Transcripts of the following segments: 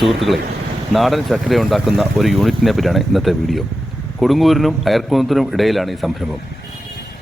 സുഹൃത്തുക്കളെ നാടൻ ചക്കര ഉണ്ടാക്കുന്ന ഒരു യൂണിറ്റിനെ പറ്റിയാണ് ഇന്നത്തെ വീഡിയോ. കൊടുങ്ങൂരിനും അയർക്കുന്നത്തിനും ഇടയിലാണ് ഈ സംരംഭം.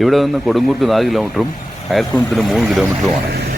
ഇവിടെ നിന്ന് കൊടുങ്ങൂർക്ക് നാല് കിലോമീറ്ററും അയർക്കുന്നത്തിന് മൂന്ന് കിലോമീറ്ററുമാണ്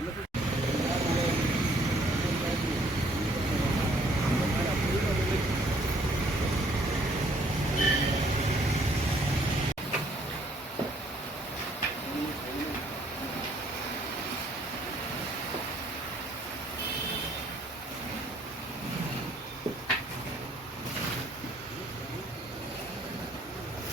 എല്ലാ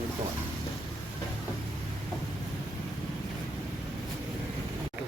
6년 동안. Thank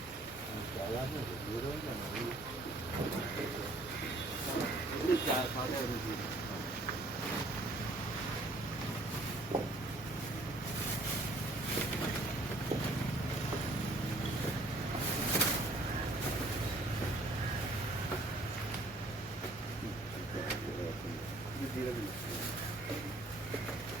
you.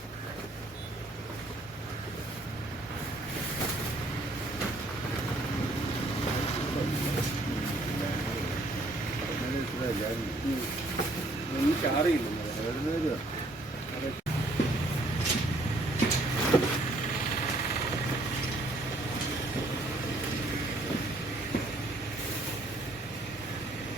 അറിയില്ല എഴുന്നേറ്റ്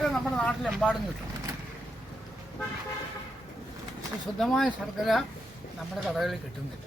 ശർക്കര നമ്മുടെ നാട്ടിലെമ്പാടും കിട്ടും. ശുദ്ധമായ ശർക്കര നമ്മുടെ കടകളിൽ കിട്ടുന്നില്ല.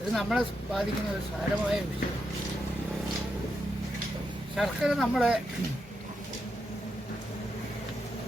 ഇത് നമ്മളെ ബാധിക്കുന്ന ഒരു സാരമായ വിഷയം. ശർക്കര നമ്മളെ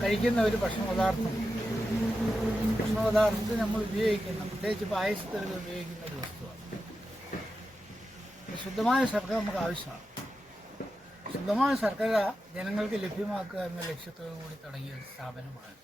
കഴിക്കുന്ന ഒരു ഭക്ഷണ പദാർത്ഥം ഭക്ഷണ ഭക്ഷണപദാർത്ഥത്തിൽ നമ്മൾ ഉപയോഗിക്കുന്ന പ്രത്യേകിച്ച് പായസത്തിൽ ഉപയോഗിക്കുന്ന ഒരു വസ്തുവാണ്. ശുദ്ധമായ ശർക്കര നമുക്ക് ആവശ്യമാണ്. ശുദ്ധമായ ശർക്കര ജനങ്ങൾക്ക് ലഭ്യമാക്കുക എന്ന ലക്ഷ്യത്തോടു കൂടി തുടങ്ങിയ ഒരു സ്ഥാപനമാണ്.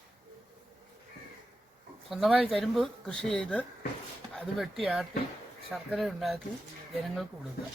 സ്വന്തമായി കരിമ്പ് കൃഷി ചെയ്ത് അത് വെട്ടിയാട്ടി ശർക്കര ഉണ്ടാക്കി ജനങ്ങൾക്ക് കൊടുക്കുക.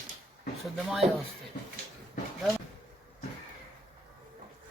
ശുദ്ധമായ അവസ്ഥയിൽ.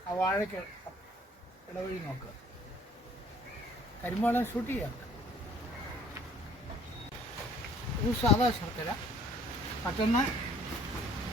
ആ വാഴയ്ക്ക് ഇടവഴി നോക്കുക. കരിമ്പാളം ഷൂട്ട് ചെയ്യാം. ഇത് സാധാ ശർക്കര. മറ്റൊന്ന്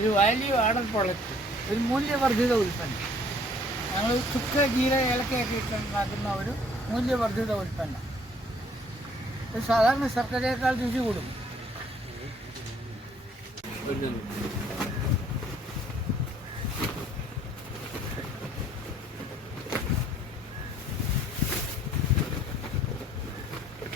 ഒരു വാല്യൂ ആഡർ പ്രോഡക്റ്റ് ഒരു മൂല്യവർദ്ധിത ഉൽപ്പന്നം. ഞങ്ങൾ ചുക്ക് ജീര ഏലക്കയൊക്കെ ഇട്ട് ഉണ്ടാക്കുന്ന ഒരു മൂല്യവർദ്ധിത ഉൽപ്പന്നം. ഇത് സാധാരണ ശർക്കരയേക്കാൾ രുചി കൂടും.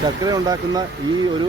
ശർക്കര ഉണ്ടാക്കുന്ന ഈ ഒരു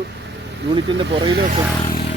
യൂണിറ്റിന്റെ പുറകിൽ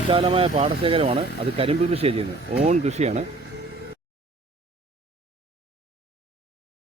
വിശാലമായ പാടശേഖരമാണ് അത് കരിമ്പ് കൃഷിയാണ് ചെയ്യുന്നത്. ഓൺ കൃഷിയാണ്.